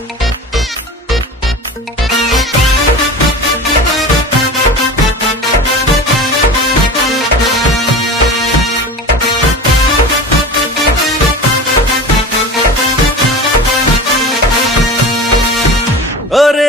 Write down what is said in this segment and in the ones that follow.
अरे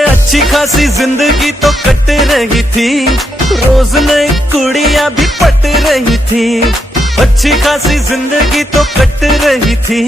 अच्छी खासी ज़िंदगी तो कट रही थी। रोज नई कुड़ियाँ भी पट रही थी। अच्छी खासी ज़िंदगी तो कट रही थी।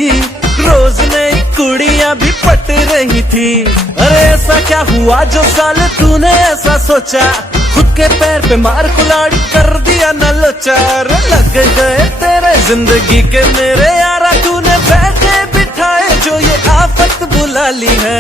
रोज नई कुड़िया भी पट रही थी। अरे ऐसा क्या हुआ जो साल तूने ऐसा सोचा? खुद के पैर पे मार कुलाड़ी कर दिया न लोचार लग गए तेरे ज़िंदगी के मेरे यारा। तूने बैठे बिठाए जो ये आफत बुला ली है।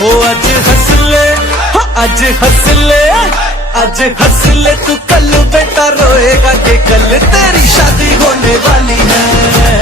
ओ, आज हंस ले, हो, आज हंस ले। आज हंस ले तू कल बेटा रोएगा कि कल तेरी शादी होने वाली है।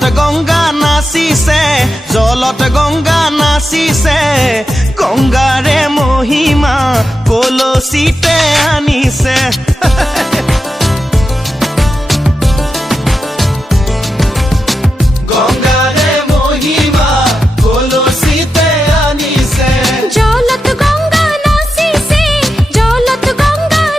জলত গংগা নাচিছে জলত গংগা নাচিছে। গংগাৰে মহিমা কলচীতে আনিছে।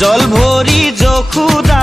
জল ভরি জখুদা